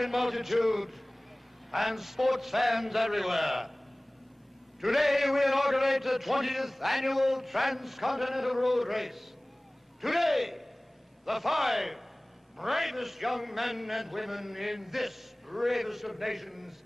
great multitude and sports fans everywhere. Today we inaugurate the 20th annual Transcontinental Road Race. Today, the five bravest young men and women in this bravest of nations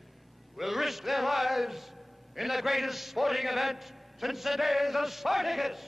will risk their lives in the greatest sporting event since the days of Spartacus.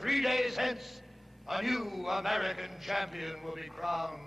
Three days hence, a new American champion will be crowned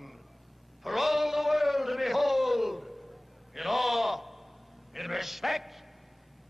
for all the world to behold in awe, in respect,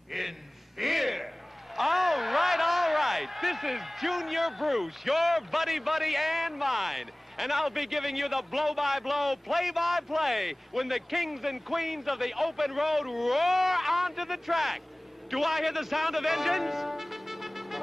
in fear. All right, all right. This is Junior Bruce, your buddy buddy and mine. And I'll be giving you the blow-by-blow, play-by-play when the kings and queens of the open road roar onto the track. Do I hear the sound of engines?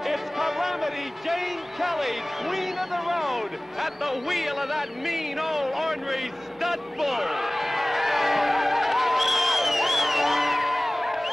It's Calamity Jane Kelly, queen of the road, at the wheel of that mean old ornery stud bull.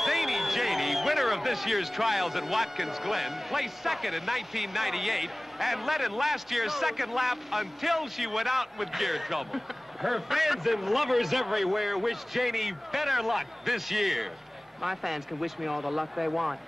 Zany Janie, winner of this year's trials at Watkins Glen, placed second in 1998 and led in last year's second lap until she went out with gear trouble. Her fans and lovers everywhere wish Janie better luck this year. My fans can wish me all the luck they want.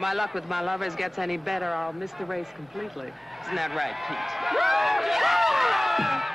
If my luck with my lovers gets any better, I'll miss the race completely. Isn't that right, Pete?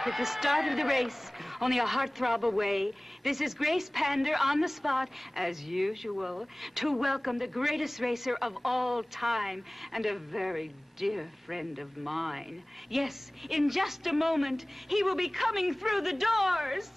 At the start of the race, only a heartthrob away, this is Grace Pander on the spot, as usual, to welcome the greatest racer of all time and a very dear friend of mine. Yes, in just a moment, he will be coming through the doors.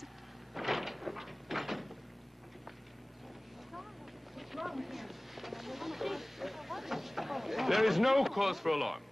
There is no cause for alarm.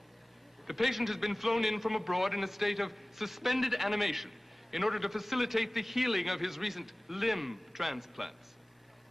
The patient has been flown in from abroad in a state of suspended animation in order to facilitate the healing of his recent limb transplants.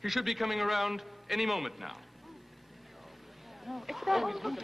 He should be coming around any moment now. Oh, I don't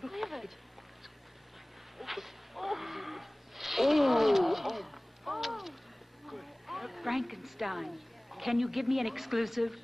believe it. Frankenstein, can you give me an exclusive?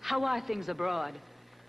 How are things abroad?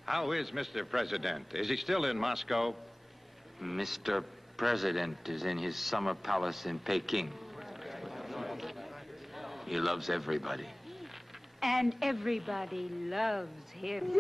How is Mr. President? Is he still in Moscow? Mr. President is in his summer palace in Peking. He loves everybody. And everybody loves him.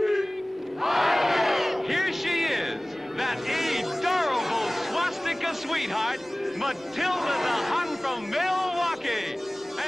Here she is, that adorable swastika sweetheart, Matilda the Hun from Milwaukee,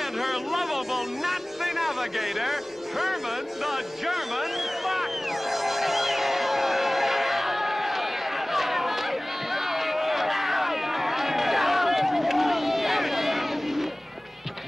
and her lovable Nazi navigator, Herman the German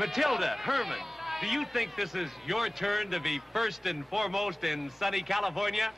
Matilda, Herman, do you think this is your turn to be first and foremost in sunny California?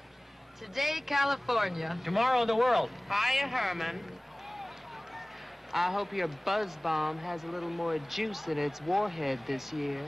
Today, California. Tomorrow, the world. Hiya, Herman. I hope your buzz bomb has a little more juice in its warhead this year.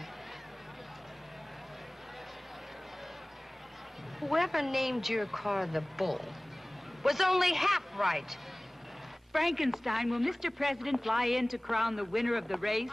Whoever named your car the Bull was only half right. Frankenstein, will Mr. President fly in to crown the winner of the race?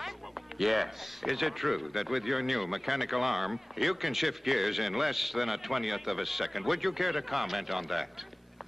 Yes. Is it true that with your new mechanical arm, you can shift gears in less than a 20th of a second? Would you care to comment on that?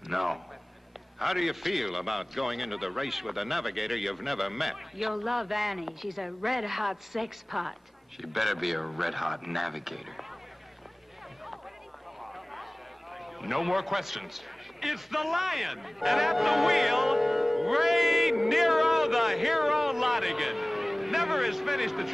No. How do you feel about going into the race with a navigator you've never met? You'll love Annie. She's a red-hot sex pot. She better be a red-hot navigator. No more questions. It's the Lion, and at the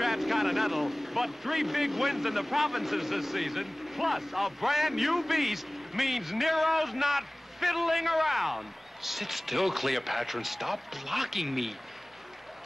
Transcontinental, but three big wins in the provinces this season, plus a brand new beast, means Nero's not fiddling around. Sit still, Cleopatra, and stop blocking me.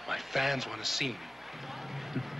My fans want to see me.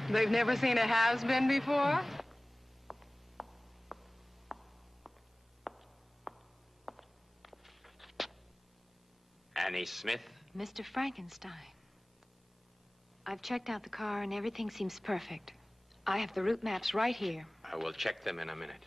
They've never seen a has-been before? Annie Smith? Mr. Frankenstein. I've checked out the car and everything seems perfect. I have the route maps right here. I will check them in a minute.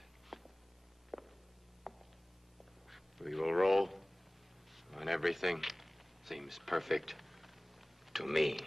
We will roll when everything seems perfect to me.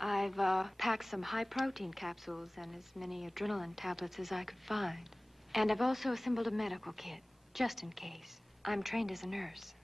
I've uh, packed some high-protein capsules and as many adrenaline tablets as I could find. And I've also assembled a medical kit, just in case. I'm trained as a nurse.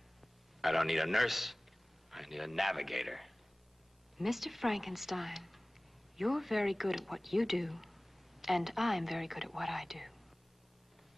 I don't need a nurse. I need a navigator. Mr. Frankenstein, You're very good at what you do, and I'm very good at what I do.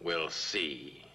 We'll see.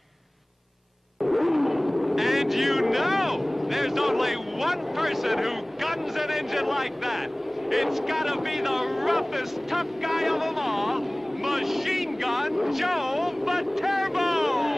And you know there's only one person who guns an engine like that. It's gotta be the roughest, tough guy of them all, Machine Gun Joe Viterbo!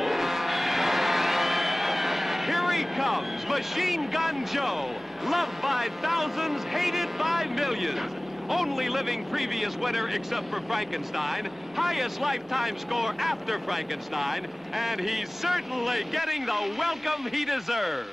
Here he comes, Machine Gun Joe, loved by thousands, hated by millions. Only living previous winner except for Frankenstein, highest lifetime score after Frankenstein, and he's certainly getting the welcome he deserves.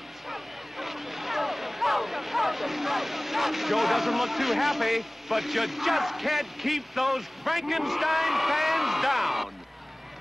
Joe doesn't look too happy, but you just can't keep those Frankenstein fans down.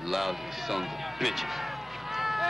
Lousy sons of bitches.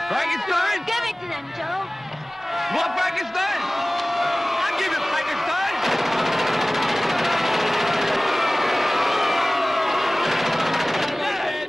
Frankenstein? Give it to them, Joe. More Frankenstein? I'll give you Frankenstein.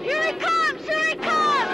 Here he comes! Here he comes!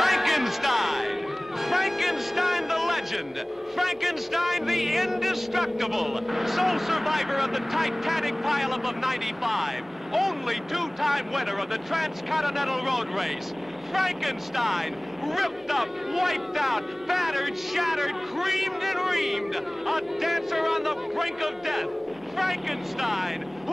Frankenstein! Frankenstein the legend! Frankenstein the indestructible! Sole survivor of the Titanic pileup of 95! Only two-time winner of the Transcontinental Road Race! Frankenstein! Ripped up, wiped out, battered, shattered, creamed and reamed! A dancer on the brink of death! Frankenstein, who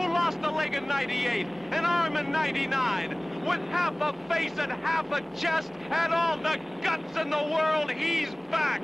lost a leg in 98, an arm in 99, with half a face and half a chest and all the guts in the world, he's back.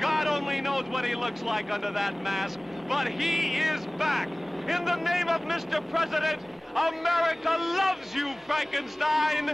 God only knows what he looks like under that mask, but he is back. In the name of Mr. President, America loves you, Frankenstein.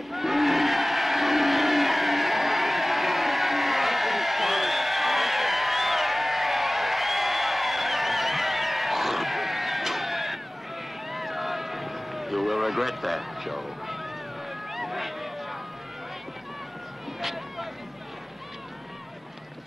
You will regret that, Joe.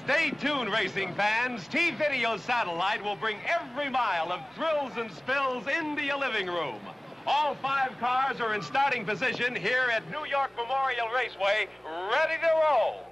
Stay tuned, racing fans. T-Video Satellite will bring every mile of thrills and spills into your living room. All five cars are in starting position here at New York Memorial Raceway, ready to roll.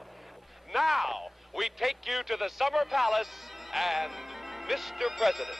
Now, we take you to the Summer Palace and Mr. President.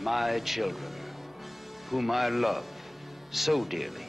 My children, whom I love so dearly,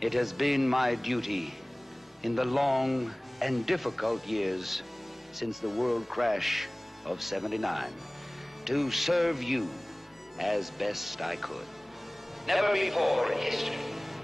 it has been my duty in the long and difficult years since the world crash of 79 to serve you as best I could. Never before in history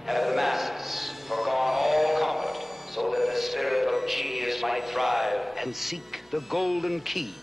have the masses forgone all comfort so that the spirit of genius might thrive and seek the golden key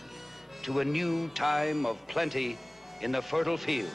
to a new time of plenty in the fertile field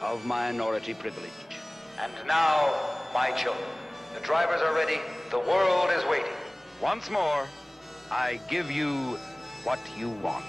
of minority privilege. And now, my children, the drivers are ready, the world is waiting. Once more, I give you what you want.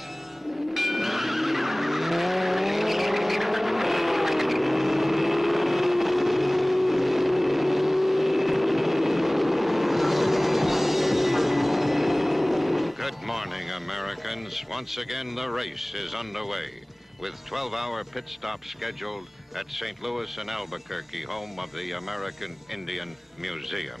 Good morning, Americans. Once again, the race is underway with 12-hour pit stops scheduled at St. Louis and Albuquerque, home of the American Indian Museum.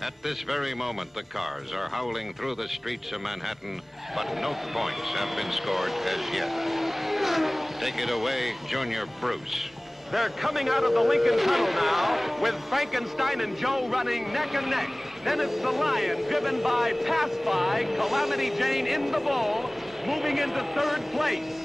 At this very moment, the cars are howling through the streets of Manhattan, but no points have been scored as yet. Take it away, Junior Bruce. They're coming out of the Lincoln Tunnel now, with Frankenstein and Joe running neck and neck. Then it's the Lion, driven by Pass By, Calamity Jane in the Bull, moving into third place.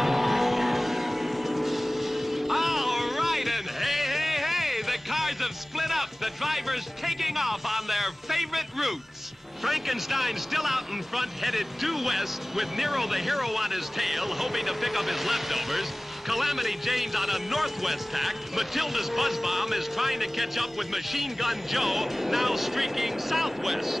Up with Machine Gun Joe, now streaking southwest.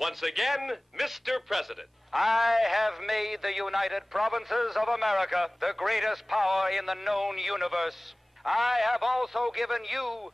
Once again, Mr. President. I have made the United Provinces of America the greatest power in the known universe. I have also given you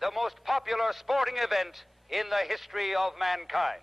the most popular sporting event in the history of mankind.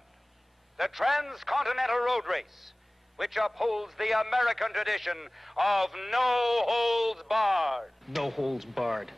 The Transcontinental Road Race, which upholds the American tradition of no holds barred. No holds barred.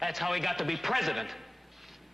That's how he got to be president.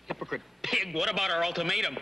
Hypocrite pig, what about our ultimatum?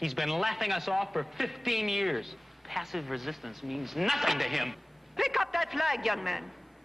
He's been laughing us off for 15 years. Passive resistance means nothing to him. Pick up that flag, young man.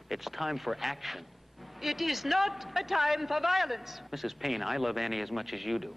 It's time for action. It is not a time for violence. Mrs. Payne, I love Annie as much as you do.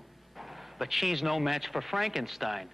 But she's no match for Frankenstein.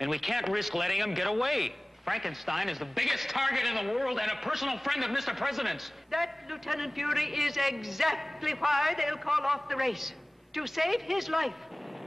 And we can't risk letting him get away. Frankenstein is the biggest target in the world and a personal friend of Mr. President's. That, Lieutenant Fury, is exactly why they'll call off the race. To save his life.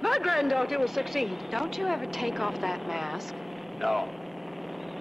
My granddaughter will succeed. Don't you ever take off that mask? No.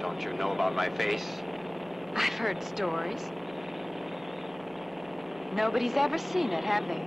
Don't you know about my face? I've heard stories. Nobody's ever seen it, have they?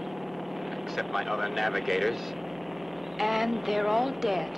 Except my other navigators. And they're all dead.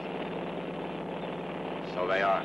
So they are.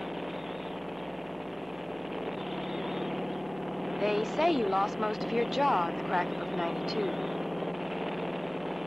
They say you lost most of your jaw in the crack of 92.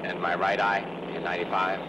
And my right eye in 95.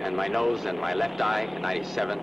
And my nose and my left eye in 97.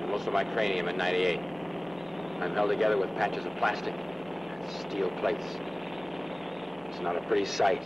And most of my cranium in 98. I'm held together with patches of plastic and steel plates. It's not a pretty sight.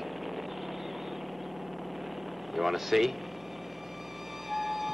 You want to see?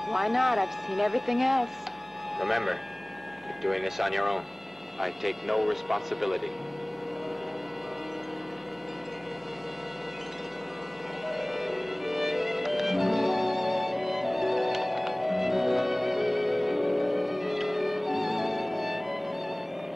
Why not? I've seen everything else. Remember, you're doing this on your own. I take no responsibility.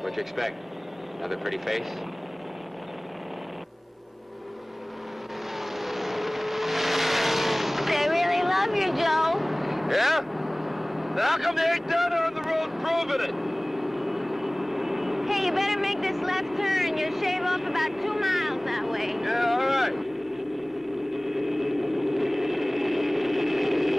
What'd you expect? Another pretty face? They really love you, Joe. Yeah? Then how come they ain't down there on the road proving it? Hey, you better make this left turn. You'll shave off about two miles that way. Yeah, all right.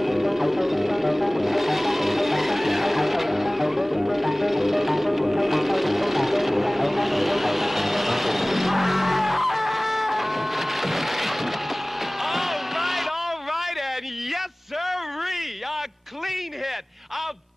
All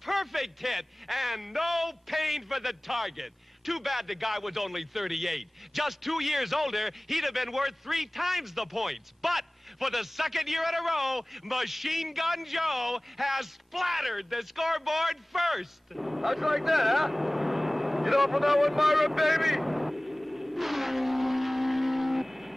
perfect hit, and no pain for the target. Too bad the guy was only 38. Just two years older, he'd have been worth three times the points. But for the second year in a row, Machine Gun Joe has splattered the scoreboard first. How's like that, huh? Get off on that one, Myra, baby!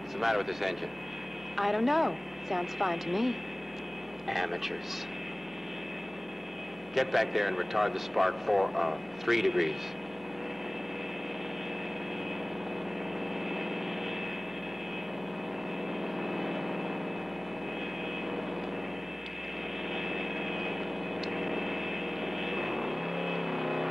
What's the matter with this engine? I don't know. Sounds fine to me. Amateurs. Get back there and retard the spark for, uh, three degrees.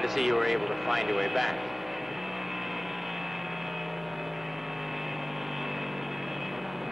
Glad to see you were able to find your way back.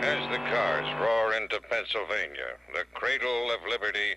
As the cars roar into Pennsylvania, the cradle of liberty,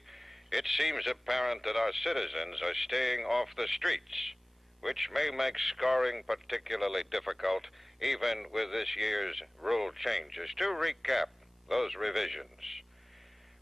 it seems apparent that our citizens are staying off the streets, which may make scoring particularly difficult even with this year's rule changes. To recap those revisions,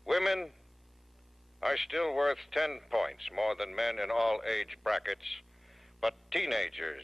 women are still worth 10 points more than men in all age brackets, but teenagers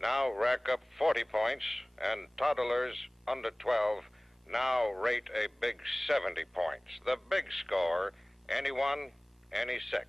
now rack up 40 points, and toddlers under 12 now rate a big 70 points. The big score, anyone, any sex,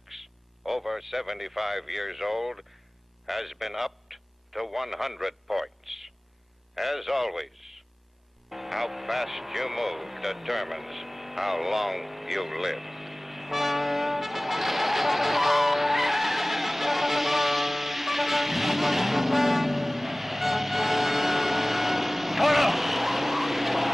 over 75 years old, has been upped to 100 points. As always, how fast you move determines how long you live.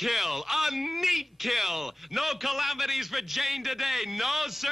Kill, a neat kill. No calamities for Jane today, no sir.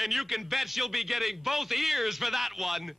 And you can bet she'll be getting both ears for that one.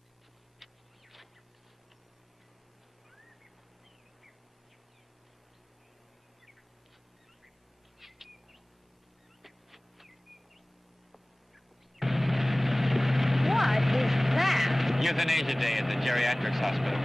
What is that? Euthanasia Day at the geriatrics hospital.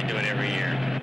They do it every year.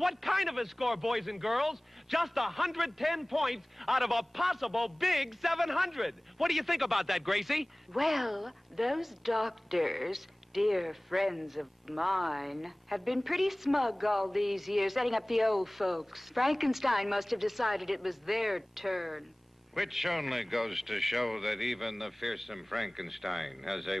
Score, boys and girls? Just 110 points out of a possible big 700. What do you think about that, Gracie? Well, those doctors, dear friends of mine, have been pretty smug all these years, setting up the old folks. Frankenstein must have decided it was their turn. Which only goes to show that even the fearsome Frankenstein has a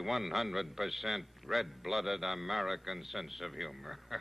100% red-blooded American sense of humor.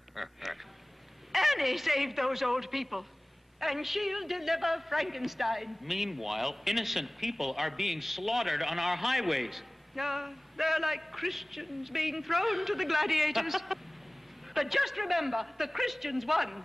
Annie saved those old people. And she'll deliver Frankenstein. Meanwhile, innocent people are being slaughtered on our highways. Ah, they're like Christians being thrown to the gladiators. but just remember, the Christians won.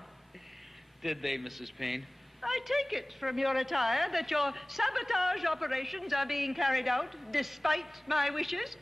Did they, Mrs. Payne? I take it from your attire that your sabotage operations are being carried out despite my wishes.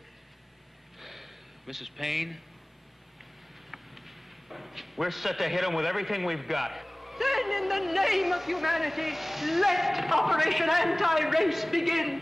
Mrs. Payne? We're set to hit them with everything we've got. Then, in the name of humanity, let Operation Anti-Race begin.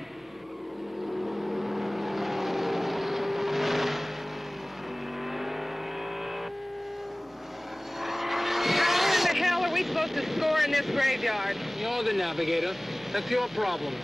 How in the hell are we supposed to score in this graveyard? You're the navigator. That's your problem.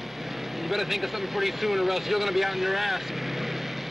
You better think of something pretty soon or else you're gonna be out in your ass.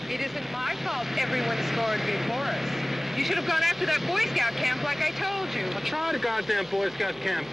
It isn't my fault everyone scored before us. You should have gone after that Boy Scout camp like I told you. I tried a goddamn Boy Scout camp.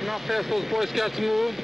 You know how fast those Boy Scouts move?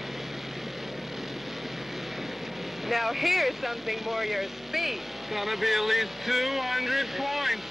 Now here's something more your speed. Gotta be at least 200 points.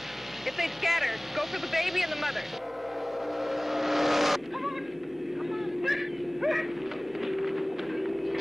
If they scatter, go for the baby and the mother.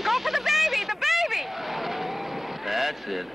Go for the baby, the baby! That's it.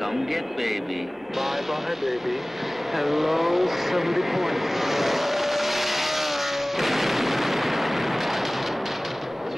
Come get baby. Bye-bye, baby. Hello, 70 points.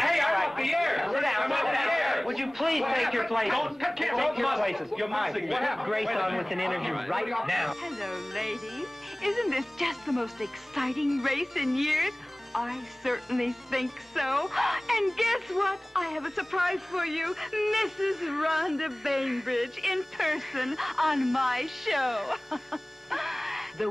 Hey, I'm the air. Sit down, I'm the air. Would you please take your places? Don't, can't, Take don't your muss- places. You're mine. missing me. We'll have Grace on with an interview Wait a right minute. now. Hello, ladies. Isn't this just the most exciting race in years? I certainly think so. And guess what? I have a surprise for you. Mrs. Rhonda Bainbridge in person on my show. the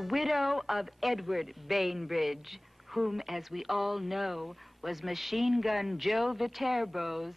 widow of Edward Bainbridge, whom, as we all know, was Machine Gun Joe Viterbo's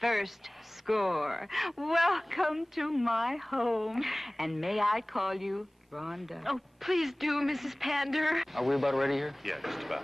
first score. Welcome to my home. And may I call you Rhonda? Oh, please do, Mrs. Pander. Are we about ready here? Yeah, just about.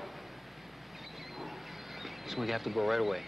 So we have to go right away.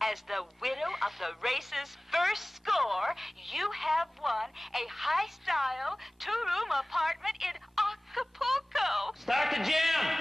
As the widow of the race's first score, you have won a high-style two-room apartment in Acapulco. Start the jam!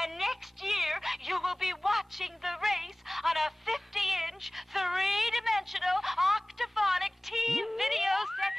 And next year, you will be watching the race on a 50-inch, three-dimensional, octophonic T video set.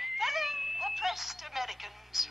Oppressed Americans.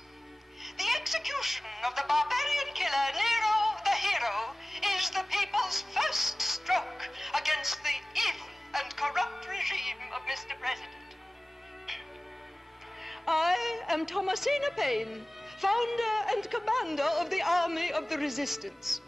The execution of the barbarian killer Nero the Hero is the people's first stroke against the evil and corrupt regime of Mr. President. I am Thomasina Payne, founder and commander of the Army of the Resistance.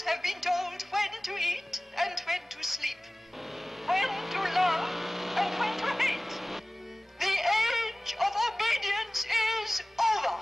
Have been told when to eat and when to sleep, when to love and when to hate. The age of obedience is over.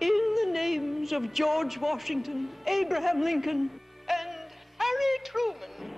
In the names of George Washington, Abraham Lincoln, and Harry Truman,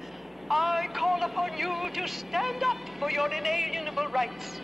I call upon you to stand up for your inalienable rights.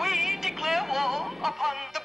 We declare war upon the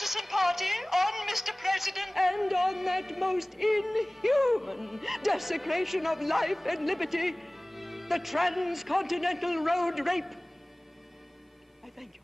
bipartisan party, on Mr. President, and on that most inhuman desecration of life and liberty, the transcontinental road rape. I thank you.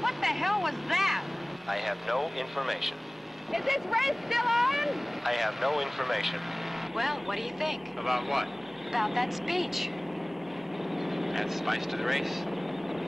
What the hell was that? I have no information. Is this race still on? I have no information. Well, what do you think About what? about that speech? Add spice to the race?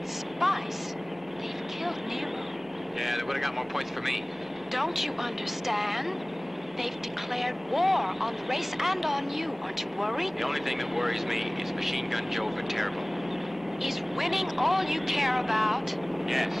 Spice. They've killed Nero. Yeah, they would have got more points for me. Don't you understand? They've declared war on the race and on you. Aren't you worried? The only thing that worries me is Machine Gun Joe Viterbo. Is winning all you care about? Yes,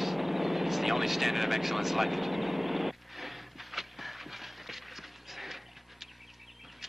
it's the only standard of excellence left.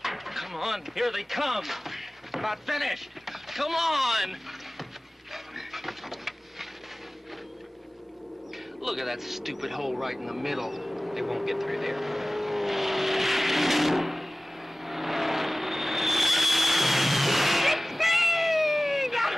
Come on, here they come. It's about finished. Come on. Look at that stupid hole right in the middle. They won't get through there.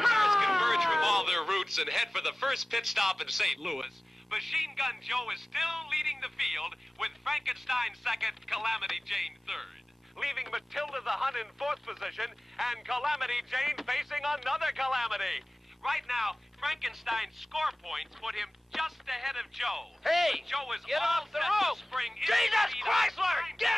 Cars converge from all their routes and head for the first pit stop in St. Louis. Machine Gun Joe is still leading the field with Frankenstein second, Calamity Jane third. Leaving Matilda the Hun in fourth position and Calamity Jane facing another calamity. Right now, Frankenstein's score points put him just ahead of Joe. Hey, Joe is get all off the set to rope. spring Jesus Chrysler, get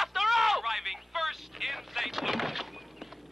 off the rope. Arriving first in St. Louis.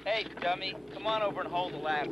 Hey, dummy, come on over and hold the ladder.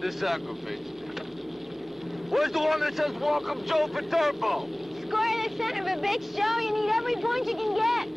This aggravates me. Where's the one that says welcome Joe Score the son of a bitch, Joe. You need every point you can get.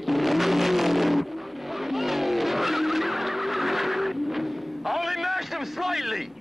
I only mashed him slightly.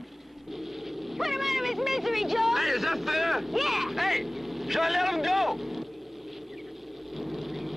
Put him out of his misery, Joe. Hey, is that fair? Yeah. Hey, should I let him go?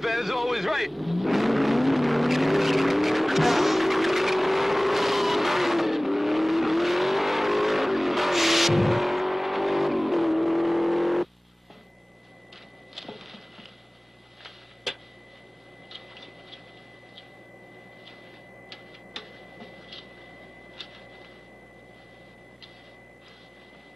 Fair's always right.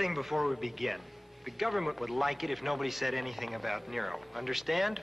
Thing before we begin. The government would like it if nobody said anything about Nero. Understand?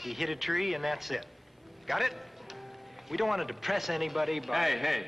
He hit a tree and that's it. Got it? We don't want to depress anybody, but... Hey, hey.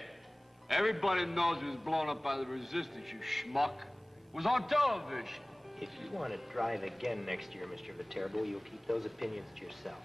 Everybody knows he was blown up by the resistance, you schmuck. It was on television. If you want to drive again next year, Mr. Viterbo, you'll keep those opinions to yourself.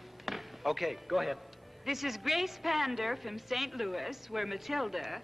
Okay, go ahead. This is Grace Pander from St. Louis, where Matilda,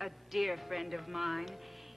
a dear friend of mine,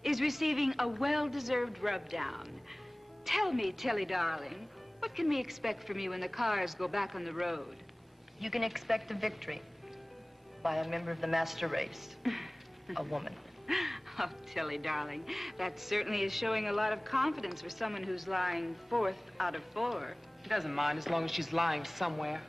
is receiving a well-deserved rubdown. Tell me, Tilly darling, What can we expect from you when the cars go back on the road? You can expect a victory by a member of the master race, a woman. Oh, Tilly, darling, that certainly is showing a lot of confidence for someone who's lying fourth out of four. He doesn't mind as long as she's lying somewhere.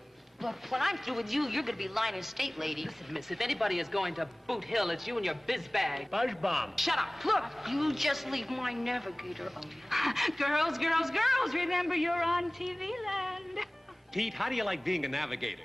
Look, when I'm through with you, you're gonna be lying in state, lady. Listen, miss, if anybody is going to Boot Hill, it's you and your biz bag. Buzz bomb. Shut up. Look, you just leave my navigator alone. girls, girls, girls, remember you're on TV land. Pete, how do you like being a navigator?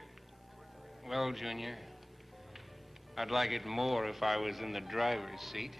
Well, Junior, I'd like it more if I was in the driver's seat.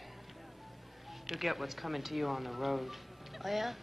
You'll get what's coming to you on the road. Oh, yeah?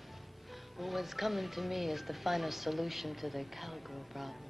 Well, what's coming to me is to find a solution to the cowgirl problem.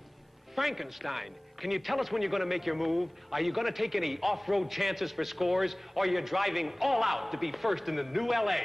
Frankenstein, can you tell us when you're going to make your move? Are you going to take any off-road chances for scores, or are you driving all out to be first in the new L.A.?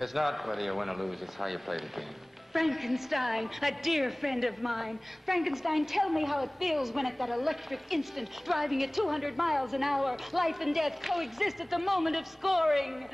It's not whether you win or lose, it's how you play the game. Frankenstein, a dear friend of mine. Frankenstein, tell me how it feels when at that electric instant, driving at 200 miles an hour, life and death coexist at the moment of scoring.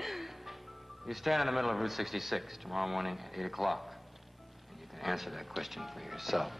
You stand in the middle of Route 66 tomorrow morning at 8 o'clock. And you can answer that question for yourself.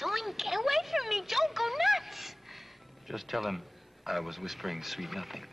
Doing? Get away from me. Don't go nuts. Just tell him I was whispering sweet nothings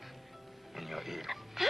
in your ear. Tell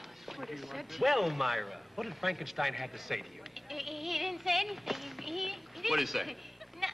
us what he said. Well, Myra, what did Frankenstein have to say to you? He, he didn't say anything. He, he, he didn't What'd he say? No,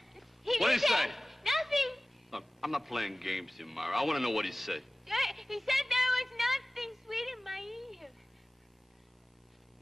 he What'd didn't he say? Nothing. Look, I'm not playing games here, Myra. I want to know what he said. He said there was nothing sweet in my ear.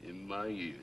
In my ear.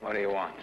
What do you want?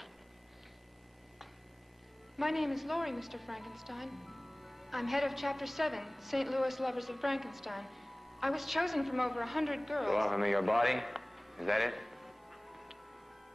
My name is Laurie, Mr. Frankenstein. I'm head of Chapter 7, St. Louis Lovers of Frankenstein. I was chosen from over a hundred You girls. offer me your body? Is that it?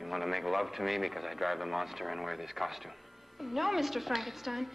You want to make love to me because I drive the monster and wear this costume? No, Mr. Frankenstein.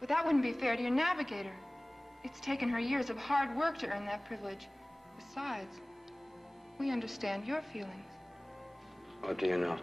But that wouldn't be fair to your navigator. It's taken her years of hard work to earn that privilege. Besides, we understand your feelings. What do you know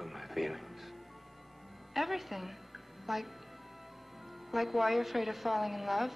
of my feelings? Everything. Like, like why you're afraid of falling in love.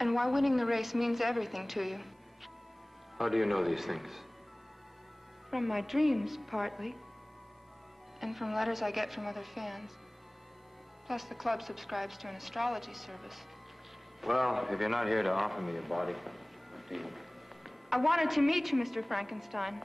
And why winning the race means everything to you. How do you know these things? From my dreams, partly. And from letters I get from other fans. Plus, the club subscribes to an astrology service. Well, if you're not here to offer me your body, what do you? I wanted to meet you, Mr. Frankenstein.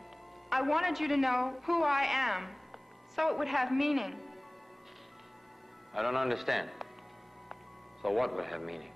I wanted you to know who I am, so it would have meaning. I don't understand. So what would have meaning?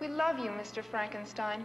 We love you, Mr. Frankenstein.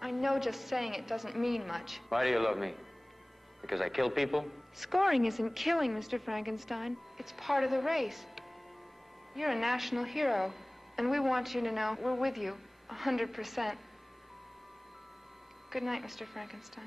I know just saying it doesn't mean much. Why do you love me? Because I kill people? Scoring isn't killing, Mr. Frankenstein. It's part of the race. You're a national hero, and we want you to know we're with you, a hundred percent. Good night, Mr. Frankenstein.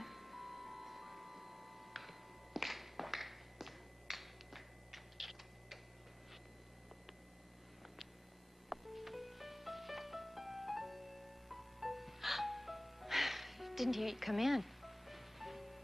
Didn't hear you come in.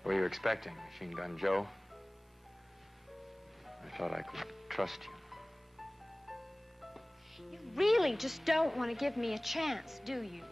What were you expecting, Machine Gun Joe? I thought I could trust you. You really just don't want to give me a chance, do you?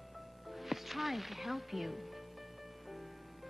I was trying to help you.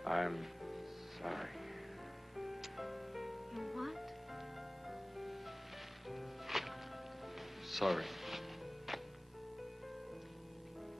I'm sorry. You what? Sorry.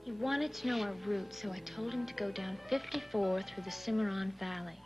He wanted to know our route, so I told him to go down 54 through the Cimarron Valley.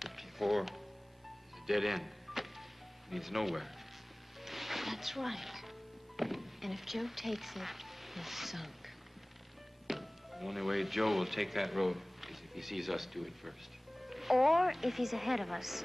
54 is a dead end. It Leads nowhere. That's right. And if Joe takes it, he's sunk. The only way Joe will take that road is if he sees us do it first. Or if he's ahead of us.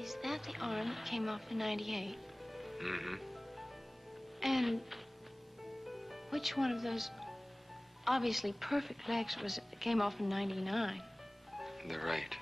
Is that the arm that came off the 98? Mm-hmm. And which one of those obviously perfect legs was came off in 99. The right.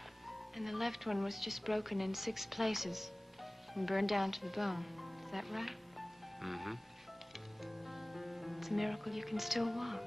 And the left one was just broken in six places and burned down to the bone. Is that right? Mm-hmm. It's a miracle you can still walk.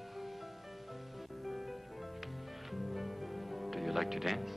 Do you like to dance?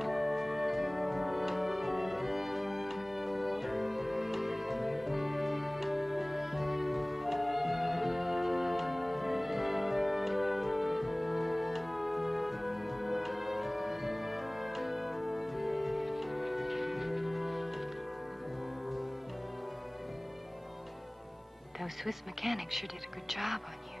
Those Swiss mechanics sure did a good job on you.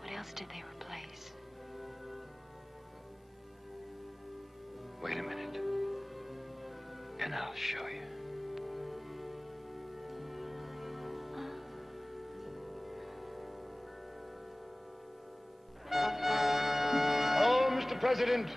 What else did they replace? Wait a minute. And I'll show you. Oh, Mr. President,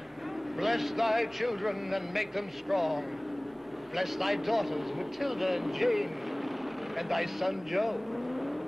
bless thy children and make them strong. Bless thy daughters, Matilda and Jane, and thy son Joe.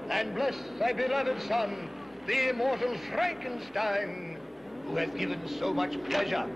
And bless thy beloved son, the immortal Frankenstein, who hath given so much pleasure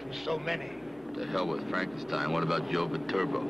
to so many. To hell with Frankenstein. What about Joe Viterbo?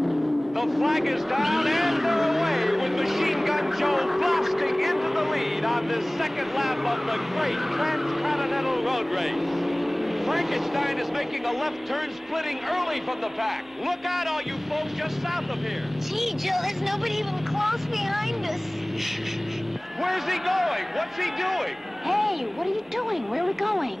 The flag is down and they're away with Machine Gun Joe blasting into the lead on this second lap of the great Transcontinental Road Race. Frankenstein is making a left turn splitting early from the pack. Look out, all you folks just south of here. Gee, Joe, there's nobody even close behind us. Where's he going? What's he doing? Hey, what are you doing? Where are we going?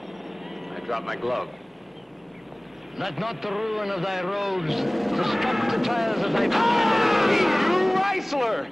I dropped my glove. Let not the ruin of thy roads disrupt the trials of thy... Ah! Drew Reisler!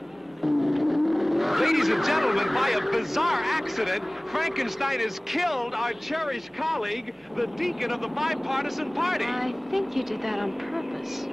Ladies and gentlemen, by a bizarre accident, Frankenstein has killed our cherished colleague, the deacon of the bipartisan party. I think you did that on purpose.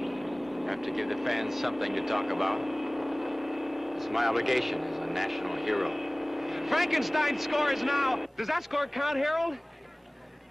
Have to give the fans something to talk about. It's my obligation as a national hero. Frankenstein's score is now... Does that score count, Harold?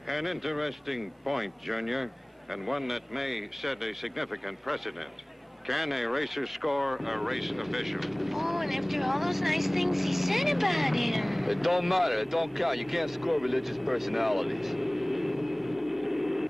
An interesting point, Junior, and one that may set a significant precedent. Can a racer score a race official? Oh, and after all those nice things he said about him. It don't matter. It don't count. You can't score religious personalities.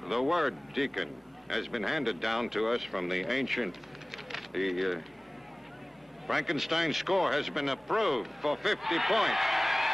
The word deacon has been handed down to us from the ancient. The uh, Frankenstein score has been approved for 50 points.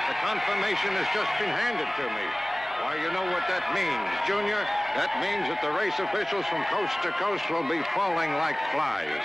The confirmation has just been handed to me. Why, you know what that means, Junior? That means that the race officials from coast to coast will be falling like flies.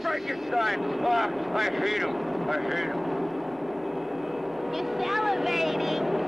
Frankenstein! Ah, I hate him. I hate him. You're salivating.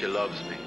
She loves me.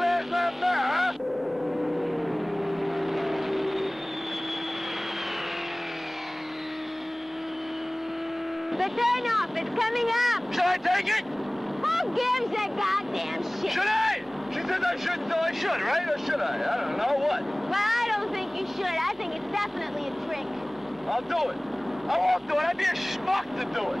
Schmuck to do it.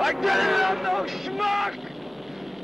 I did it. I'm no schmuck.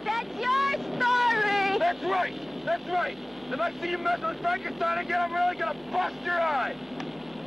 That's your story. That's right. That's right. If I see you messing with Frankenstein again, I'm really gonna bust your eye.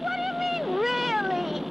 What do you mean, really?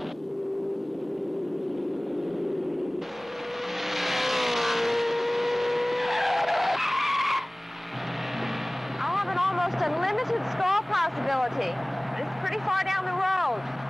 I have an almost unlimited skull possibility. It's pretty far down the road.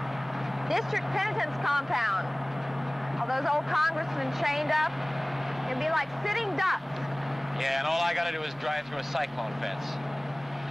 District Penitence Compound. All those old congressmen chained up. It'd be like sitting ducks. Yeah, and all I gotta do is drive through a cyclone fence.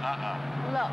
Uh-uh. Look,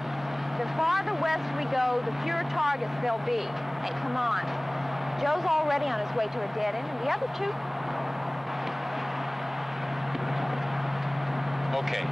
the farther west we go, the fewer targets there'll be. Hey, come on. Joe's already on his way to a dead end, and the other two... Okay.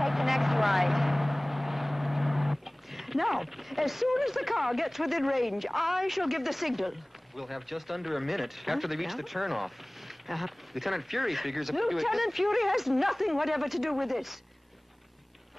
Take the next right. Now, as soon as the car gets within range, I shall give the signal. We'll have just under a minute after they reach yeah. the turnoff. Uh-huh. Lieutenant Fury figures if we do. Lieutenant Fury has nothing whatever to do with this.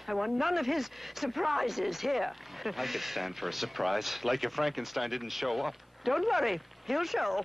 I want none of his surprises here. I could stand for a surprise, like if Frankenstein didn't show up. Don't worry, he'll show.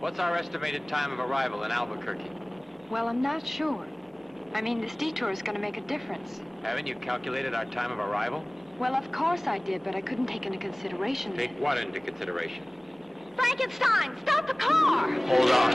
What's our estimated time of arrival in Albuquerque? Well, I'm not sure. I mean, this detour is going to make a difference. Haven't you calculated our time of arrival? Well, of course I did, but I couldn't take into consideration Take what into consideration? Frankenstein, stop the car! Hold on.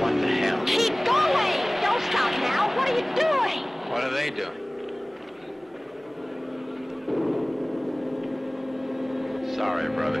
What the hell? Keep going! Don't stop now. What are you doing? What are they doing? Sorry, brother.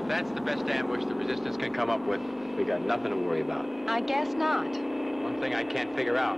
If that's the best ambush the resistance can come up with, we got nothing to worry about. I guess not. One thing I can't figure out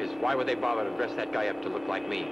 is why would they bother to dress that guy up to look like me?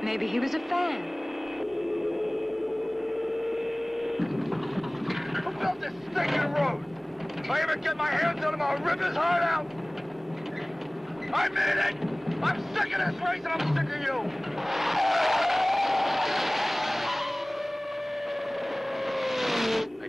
Maybe he was a fan. Who built this stinking road? If I ever get my hands on him, I'll rip his heart out. I mean it. I'm sick of this race and I'm sick of you.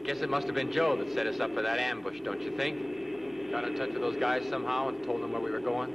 Guess it must have been Joe that set us up for that ambush, don't you think? Got in touch with those guys somehow and told them where we were going?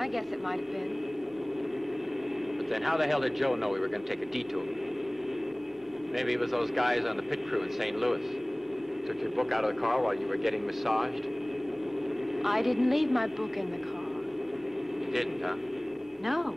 I guess it might have been. But then how the hell did Joe know we were going to take a detour? Maybe it was those guys on the pit crew in St. Louis. Took your book out of the car while you were getting massaged? I didn't leave my book in the car. You didn't, huh? No.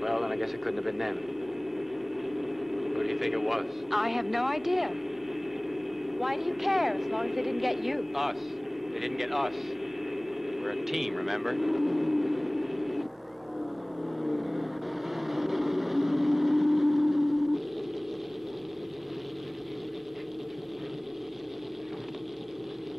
Well, then I guess it couldn't have been them. Do you think it was? I have no idea. Why do you care as long as they didn't get you? Us. They didn't get us. We're a team, remember?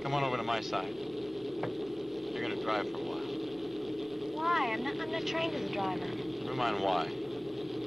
Come on over to my side. You're gonna drive for a while. Why? I'm not, I'm not trained as a driver. Never mind why.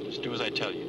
Just do as I tell you.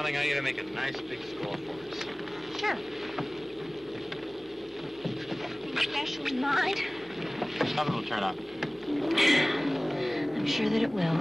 Counting on you to make a nice big score for us. Sure. Anything special in mind? Nothing will turn up. I'm sure that it will.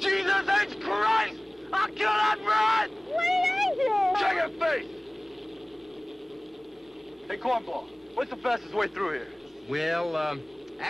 Jesus cornball. What's the fastest way through here? Well, um,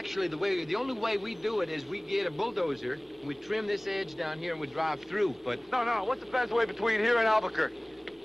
actually, the way the only way we do it is we get a bulldozer, we trim this edge down here, and we drive through. But No, no. What's the best way between here and Albuquerque?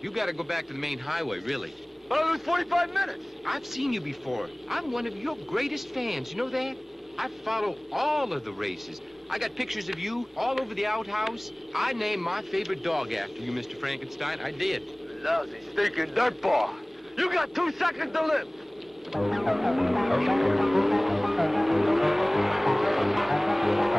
you got to go back to the main highway, really. But I lose 45 minutes. I've seen you before. I'm one of your greatest fans. You know that? I follow all of the races. I got pictures of you all over the outhouse. I named my favorite dog after you, Mr. Frankenstein. I did. Lousy, stinking dirtball. You got two seconds to live.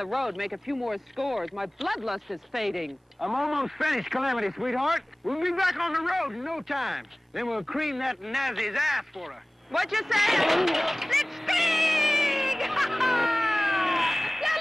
The road, make a few more scores. My bloodlust is fading. I'm almost finished, Calamity, sweetheart. We'll be back on the road in no time. Then we'll cream that Nazi's ass for her. What you saying? Blitzkrieg! you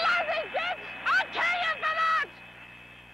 lousy bitch! I'll kill you for that!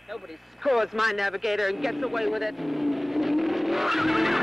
Nobody scores my navigator and gets away with it.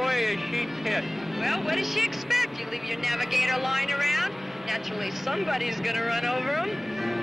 boy, is she pissed. Well, what does she expect? You leave your navigator lying around? Naturally, somebody's gonna run over him.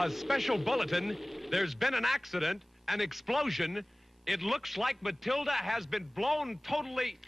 A special bulletin. There's been an accident, an explosion. It looks like Matilda has been blown totally.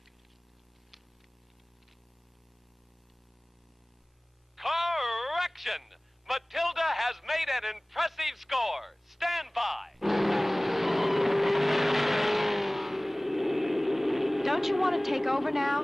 Correction! Matilda has made an impressive score. Stand by. Don't you want to take over now?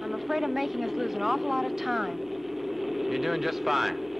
I'm afraid I'm making us lose an awful lot of time. You're doing just fine.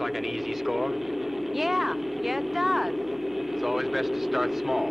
Like an easy score? Yeah, yeah, it does. It's always best to start small.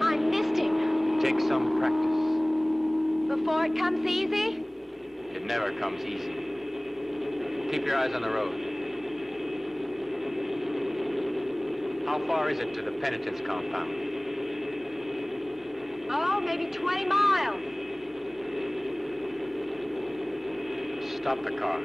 I missed him. Take some practice. Before it comes easy? It never comes easy. Keep your eyes on the road. How far is it to the penitence compound? Oh, maybe 20 miles. Stop the car.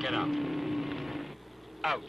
Get out. Out.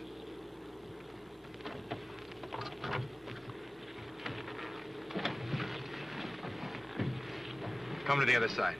Come to the other side.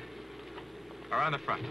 Around the front.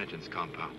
Where is the penitence compound?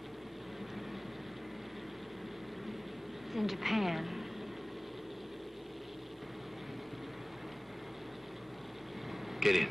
It's in Japan. Get in.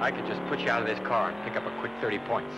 I could just put you out of this car and pick up a quick 30 points.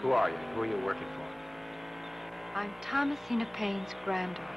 Who are you? Who are you working for? I'm Thomasina Payne's granddaughter.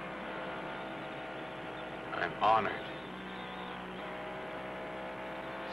I'm honored.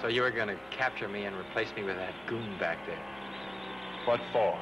So you were going to capture me and replace me with that goon back there. What for?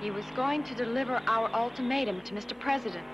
He was going to deliver our ultimatum to Mr. President.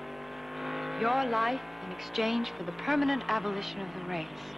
Your life in exchange for the permanent abolition of the race.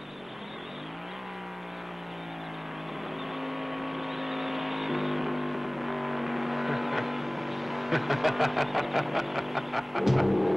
Ha ha ha ha ha ha ha ha ha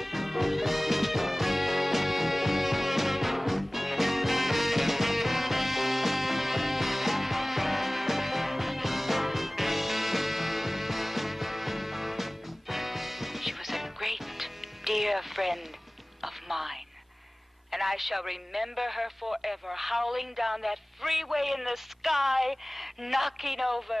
knocking over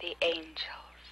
the angels.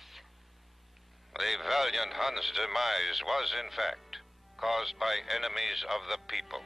The valiant Hun's demise was, in fact, caused by enemies of the people.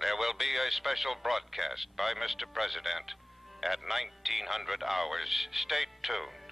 There will be a special broadcast by Mr. President at 1900 hours. Stay tuned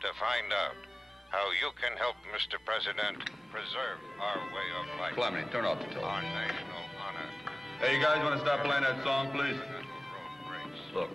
to find out how you can help Mr. President preserve our way of life. Calamity, turn off the television. Our national honor. Hey, you guys want to stop playing that song, please? Look,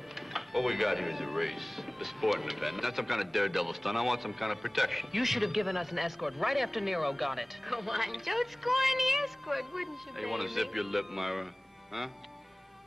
what we got here is a race, a sporting event. Not some kind of daredevil stunt. I want some kind of protection. You should have given us an escort right after Nero got it. Come on, Joe'd score any escort, wouldn't you, Hey, you want to zip your lip, Myra? Huh?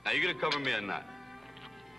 Now, you gonna cover me or not?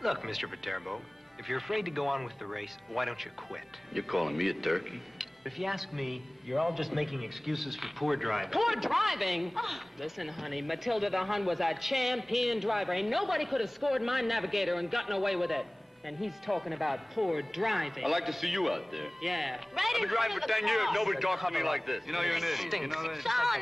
Look, Mr. Viterbo, if you're afraid to go on with the race, why don't you quit? You're calling me a turkey? If you ask me, you're all just making excuses for poor driving. Poor driving? Oh. Listen, honey, Matilda the Hun was a champion driver. Ain't nobody could have scored my navigator and gotten away with it. And he's talking about poor driving. I'd like to see you out there. Yeah. I've been driving for 10 years. Nobody talks to me like this. You know, you're an idiot. You know that? It's all on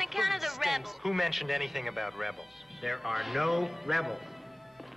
account of the rebels. Who mentioned anything about rebels? There are no rebels.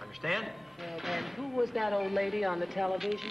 Understand? Well, then, who was that old lady on the television?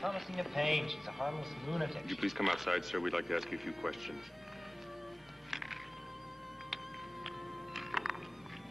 Thomasina Payne. She's a harmless lunatic. Would you please come outside, sir? We'd like to ask you a few questions.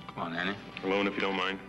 Come on, Annie. Alone, if you don't mind.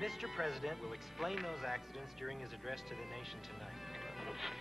Mr. President will explain those accidents during his address to the nation tonight.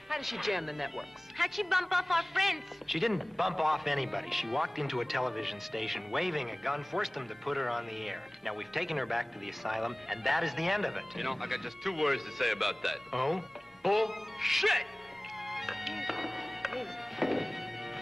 How did she jam the networks? How'd she bump off our friends? She didn't bump off anybody. She walked into a television station, waving a gun, forced them to put her on the air. Now, we've taken her back to the asylum, and that is the end of it. You know, I got just two words to say about that. Oh? Bullshit!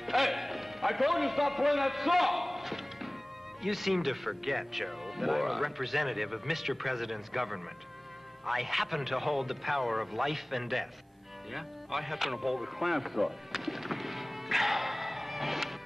Hey, I told you to stop playing that song. You seem to forget, Joe, that I'm a representative of Mr. President's government. I happen to hold the power of life and death. Yeah? I have to hold the clamps off.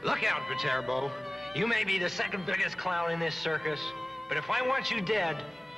Look out, Viterbo. You may be the second biggest clown in this circus, but if I want you dead,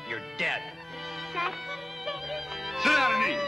you're dead. Sit down and eat.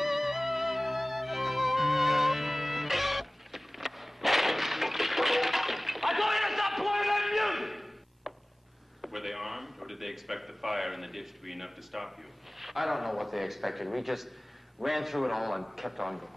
Were they armed, or did they expect the fire in the ditch to be enough to stop you? I don't know what they expected. We just ran through it all and kept on going.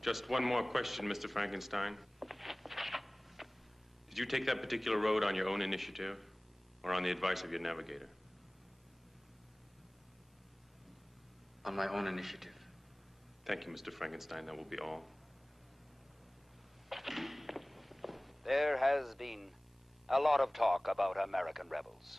Just one more question, Mr. Frankenstein. Did you take that particular road on your own initiative or on the advice of your navigator? On my own initiative. Thank you, Mr. Frankenstein. That will be all. There has been a lot of talk about American rebels.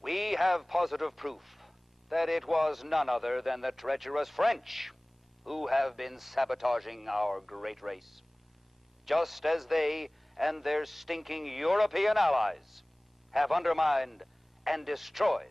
We have positive proof that it was none other than the treacherous French who have been sabotaging our great race, just as they and their stinking European allies have undermined and destroyed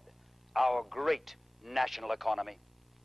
our great national economy.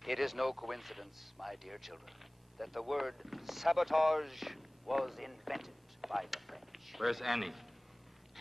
It is no coincidence, my dear children, that the word sabotage was invented by the French. Where's Annie?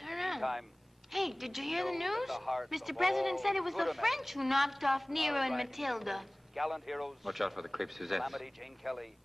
I don't know. Time Hey, did you hear the news? Mr. President said it was the French who knocked off Nero and Matilda. gallant heroes, Watch out for the crepe Suzette. Calamity Jane Kelly,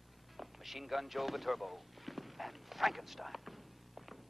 Machine Gun Joe Viterbo, and Frankenstein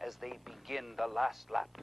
as they begin the last lap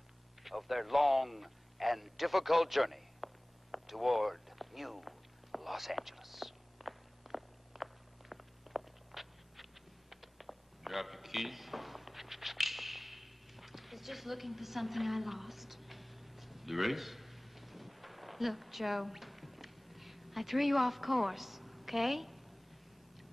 of their long and difficult journey toward New Los Angeles. Drop your keys. Was just looking for something I lost. The race? Look, Joe. I threw you off course, okay?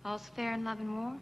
All's fair in love and war.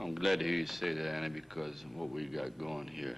I'm glad to hear you say that, Annie, because what we got going here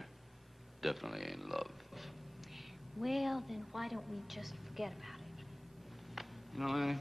definitely ain't love. Well, then why don't we just forget about it? You know, Annie,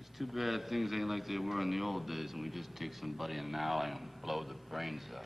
it's too bad things ain't like they were in the old days when we just take somebody in an alley and blow the brains out.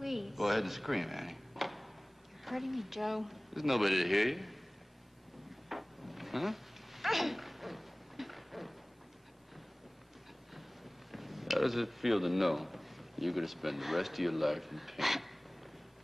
You know? Joe, please. Go ahead and scream, Annie. You're hurting me, Joe. There's nobody to hear you. Huh? How does it feel to know you're gonna spend the rest of your life in pain?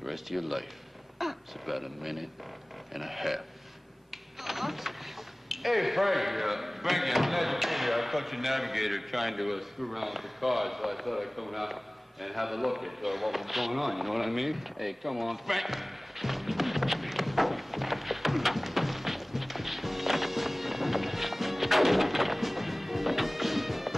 The rest of your life. It's about a minute and a half. Hey, Frank. Uh, Frankie, I'm glad you came here. I caught your navigator trying to uh, screw around with the cars, so I thought I'd come out and have a look at uh, what was going on. You know what I mean? Hey, come on, Frank.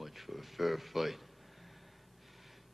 Much for a fair fight.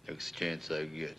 Next chance I get,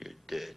you're dead.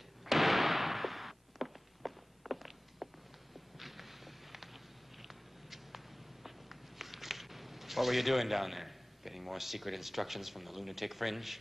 What were you doing down there? Getting more secret instructions from the lunatic fringe?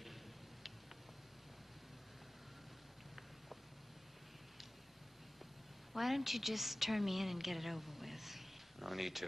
Why don't you just turn me in and get it over with? No need to.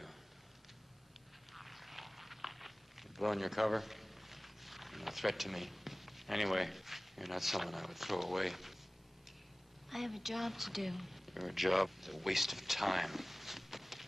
You're blowing your cover? You're no threat to me. Anyway, you're not someone I would throw away. I have a job to do. Your job is a waste of time.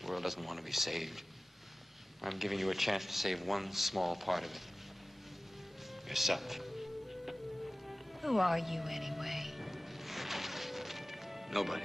The world doesn't want to be saved. I'm giving you a chance to save one small part of it. Yourself. Who are you, anyway? Nobody.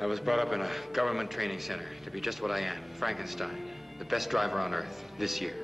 I was brought up in a government training center to be just what I am, Frankenstein, best driver on Earth this year.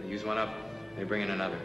They use one up, they bring in another.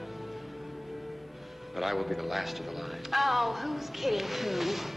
But I will be the last of the line. Oh, who's kidding who?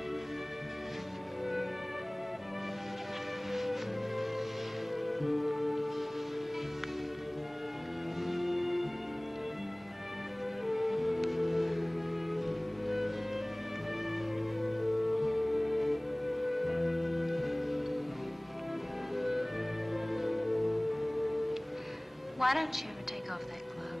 Why don't you ever take off that glove?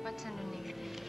What's underneath it?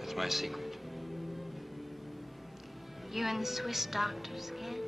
That's my secret. You and the Swiss doctors again?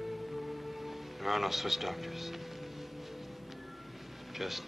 There are no Swiss doctors. Just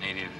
Native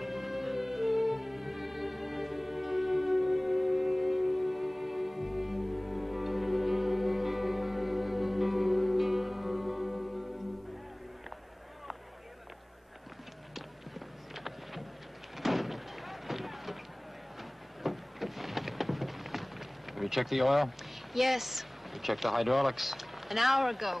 Have you checked the oil? Yes, You checked the hydraulics? an hour ago.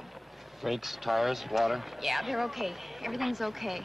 Brakes, tires, water? Yeah, they're okay. Everything's okay.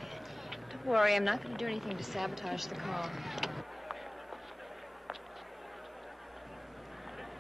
Don't worry, I'm not going to do anything to sabotage the car.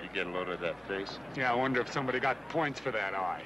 You get a load of that face? Yeah, I wonder if somebody got points for that eye.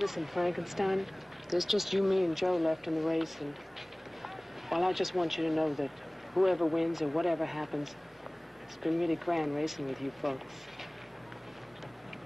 Listen, Frankenstein, there's just you, me, and Joe left in the race, and well, I just want you to know that whoever wins or whatever happens, it's been really grand racing with you folks.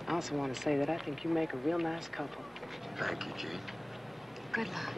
I also want to say that I think you make a real nice couple. Thank you, Gene. Good luck.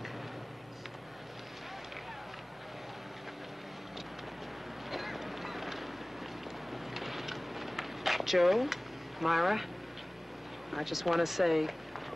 Joe, Myra, I just want to say,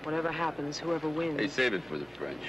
whatever happens, whoever wins. Hey, save it for the French.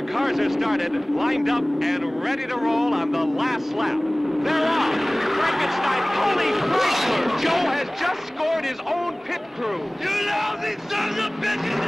The cars are started, lined up, and ready to roll on the last lap. They're off. Frankenstein, holy Chrysler! Joe has just scored his own pit crew. You lousy sons of bitches!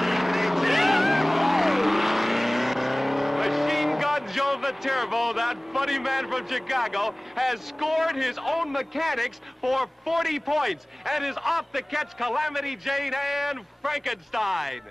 Machine Gun Joe Viterbo, that funny man from Chicago, has scored his own mechanics for 40 points and is off to catch Calamity Jane and Frankenstein.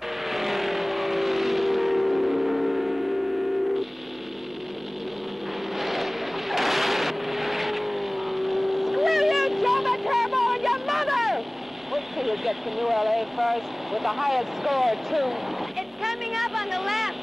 Screw you, Joe Viterbo, and your mother! We'll see who gets to New LA first, with the highest score, too. It's coming up on the left.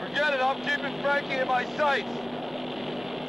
Forget it, I'm keeping Frankie in my sights.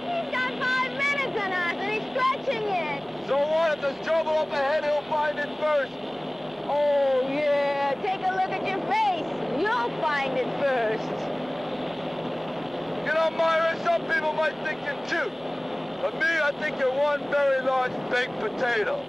He's got five minutes on us, and he's stretching it. So what? If there's trouble up ahead, he'll find it first. Oh, yeah. Take a look at your face. You'll find it first. You know, Myra, some people might think you're cute. But me, I think you're one very large baked potato.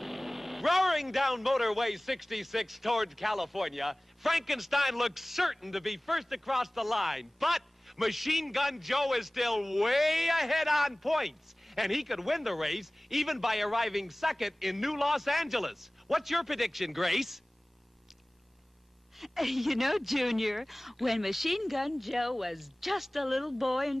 Roaring down Motorway 66 towards California, Frankenstein looks certain to be first across the line. But Machine Gun Joe is still way ahead on points. And he could win the race even by arriving second in New Los Angeles. What's your prediction, Grace? You know, Junior, when Machine Gun Joe was just a little boy in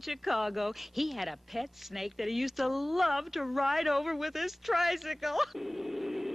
Chicago, he had a pet snake that he used to love to ride over with his tricycle.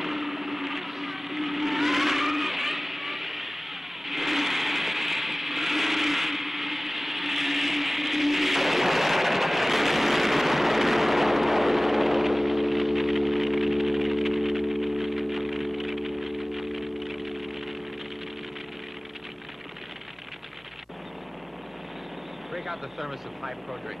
the thermos of high pro drink.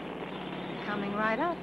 Coming right up.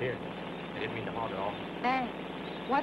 Here. I didn't mean to hog it all. Thanks.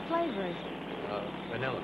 What flavor is it? Uh, vanilla.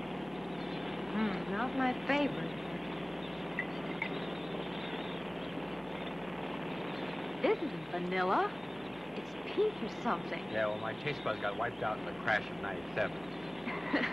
Hmm, not my favorite. This isn't it vanilla. It's pink or something. Yeah, well, my taste buds got wiped out in the crash of 97.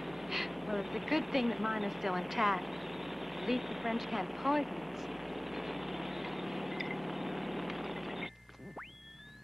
well, it's a good thing that mine are still intact. At least the French can't poison us.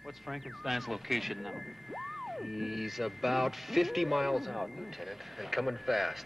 What's Frankenstein's location now? He's about 50 miles out, Lieutenant, and coming fast.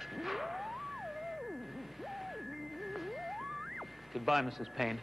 Goodbye, Mrs. Paine.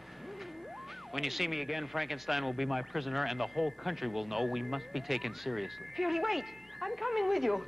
When you see me again, Frankenstein will be my prisoner, and the whole country will know we must be taken seriously. Fury, wait. I'm coming with you.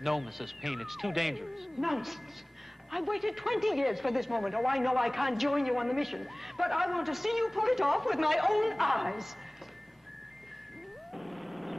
No, Mrs. Paine, it's too dangerous. Nonsense. I've waited 20 years for this moment. Oh, I know I can't join you on the mission, but I want to see you pull it off with my own eyes.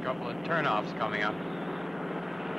Couple of turnoffs coming up.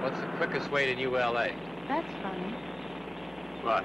What's the quickest way to New LA? That's funny. What?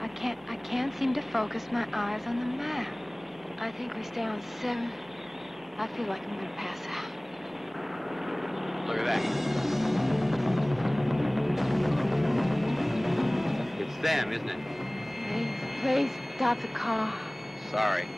I can't I can't seem to focus my eyes on the map. I think we stay on seven. I feel like I'm gonna pass out. Look at that. It's them, isn't it? Please, please stop the car. Sorry.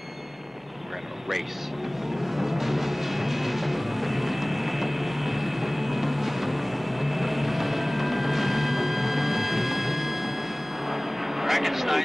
We're in a race.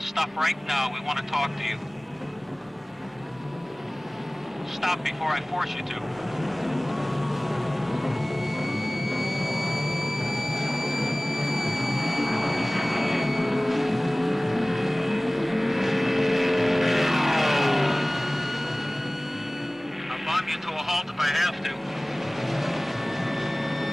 Frankenstein, stop right now. We want to talk to you. Stop before I force you to.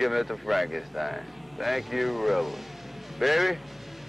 Giving it to Frankenstein. Thank you, rebels. Baby,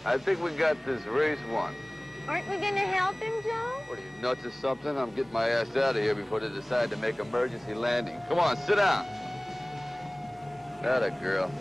I think we got this race won. Aren't we going to help him, Joe? What are you, nuts or something? I'm getting my ass out of here before they decide to make emergency landing. Come on, sit down. That a girl.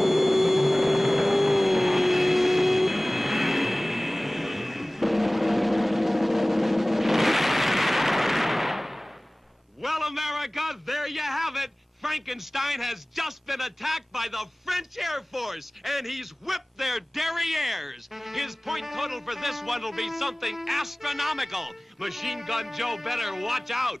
Frankenstein has just been attacked by the French Air Force, and he's whipped their derrieres. His point total for this one will be something astronomical. Machine Gun Joe better watch out.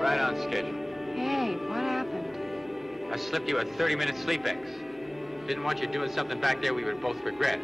Right on schedule. Hey, what happened? I slipped you a 30-minute sleep X. Didn't want you doing something back there we would both regret.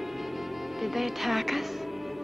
Did they attack us?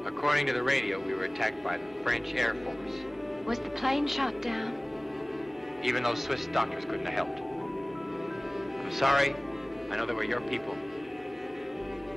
According to the radio, we were attacked by the French Air Force. Was the plane shot down? Even those Swiss doctors couldn't have helped. I'm sorry. I know they were your people.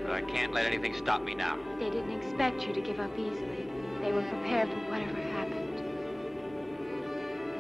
But I can't let anything stop me now. They didn't expect you to give up easily. They were prepared for whatever happened.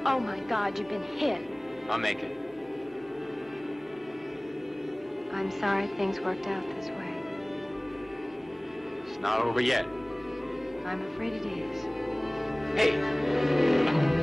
Oh, my God, you've been hit. I'll make it. I'm sorry things worked out this way. It's not over yet. I'm afraid it is. Hey!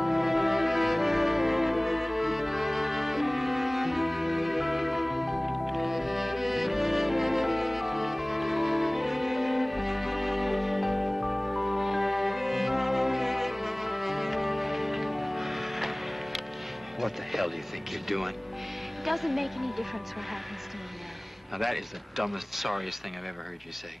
Difference what happens to me now. Now, that is the dumbest, sorriest thing I've ever heard you say.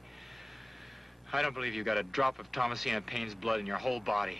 I don't believe you've got a drop of Thomasina Paine's blood in your whole body.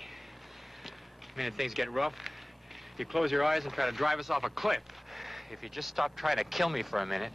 The minute things get rough, you close your eyes and try to drive us off a cliff. If you just stop trying to kill me for a minute,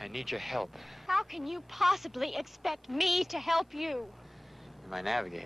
I need your help. How can you possibly expect me to help you? You're my navigator.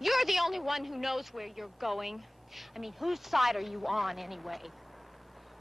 You're the only one who knows where you're going. I mean, whose side are you on, anyway?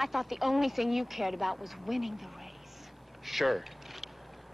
I thought the only thing you cared about was winning the race. Sure.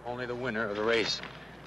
Only the winner of the race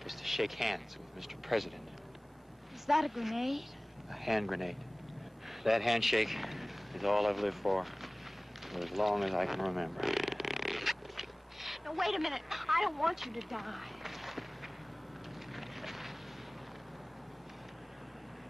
is to shake hands with Mr. President. Is that a grenade? A hand grenade. That handshake is all I've lived for, for as long as I can remember. Now, wait a minute. I don't want you to die.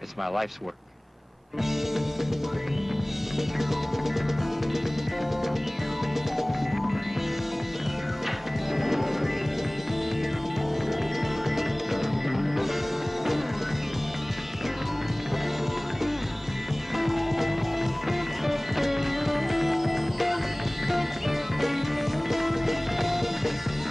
It's my life's work.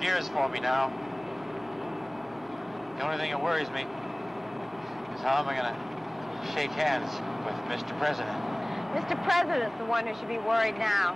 Gears for me now. The only thing that worries me is how am I gonna shake hands with Mr. President? Mr. President's the one who should be worried now.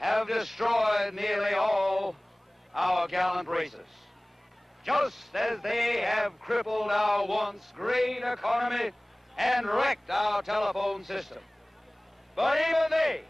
Have destroyed nearly all our gallant races, Just as they have crippled our once great economy and wrecked our telephone system. But even they,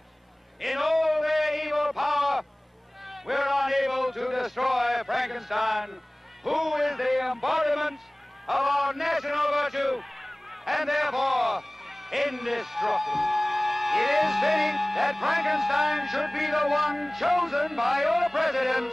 in all their evil power, were unable to destroy Frankenstein, who is the embodiment of our national virtue and therefore indestructible. It is fitting that Frankenstein should be the one chosen by your president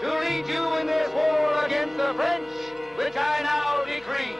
to lead you in this war against the French, which I now decree.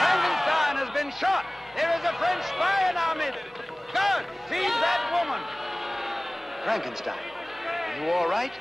Frankenstein has been shot. There is a French spy in our midst. God, seize that woman. Frankenstein, are you all right?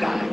Frankenstein.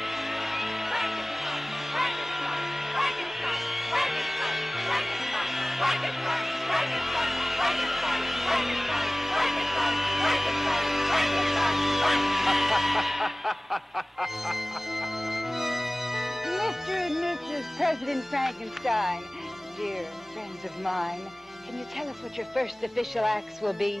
Us first official acts will be?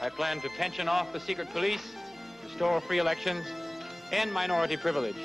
I plan to pension off the secret police, restore free elections, end minority privilege,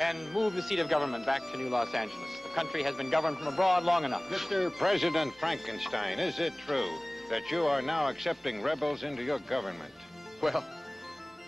and move the seat of government back to New Los Angeles. The country has been governed from abroad long enough. Mr. President Frankenstein, is it true that you are now accepting rebels into your government? Well,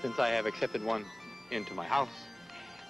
since I have accepted one into my house,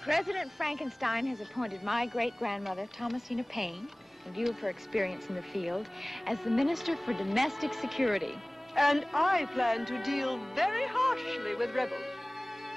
President Frankenstein has appointed my great-grandmother, Thomasina Paine, in view of her experience in the field, as the Minister for Domestic Security. And I plan to deal very harshly with rebels.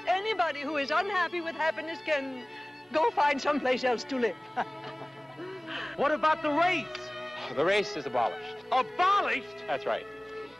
Anybody who is unhappy with happiness can go find someplace else to live. What about the race? the race is abolished. Abolished? That's right.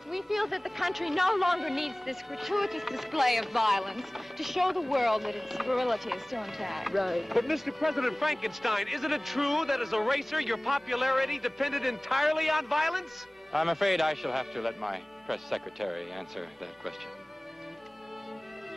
We feel that the country no longer needs this gratuitous display of violence to show the world that its virility is still intact. Right. But, Mr. President Frankenstein, isn't it true that as a racer, your popularity depended entirely on violence? I'm afraid I shall have to let my press secretary answer that question.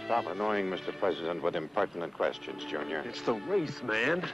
Stop annoying Mr. President with impertinent questions, Junior. It's the race, man.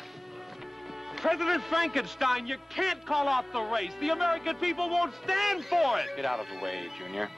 President Frankenstein, you can't call off the race. The American people won't stand for it. Get out of the way, Junior.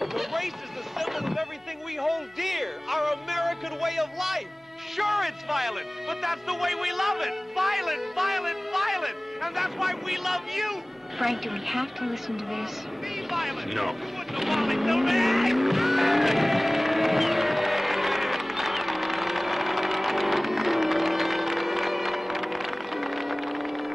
The race is the symbol of everything we hold dear, our American way of life. Sure, it's violent, but that's the way we love it. Violent, violent, violent. And that's why we love you. Frank, do we have to listen to this? Be violent. No. You wouldn't have wanted to.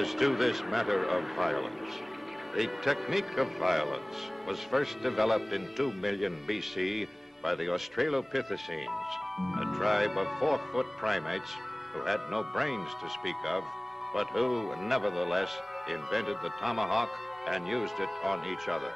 As to this matter of violence, the technique of violence was first developed in 2 million BC by the Australopithecines, a tribe of four-foot primates who had no brains to speak of, but who nevertheless invented the tomahawk and used it on each other.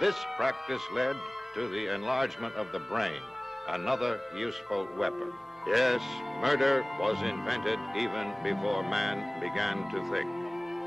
This practice led to the enlargement of the brain, another useful weapon. Yes, murder was invented even before man began to think.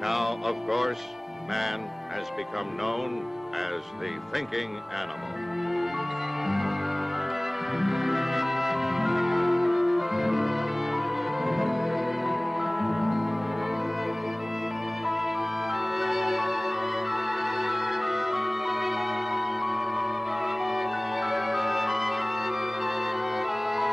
Now, of course, man has become known as the thinking animal.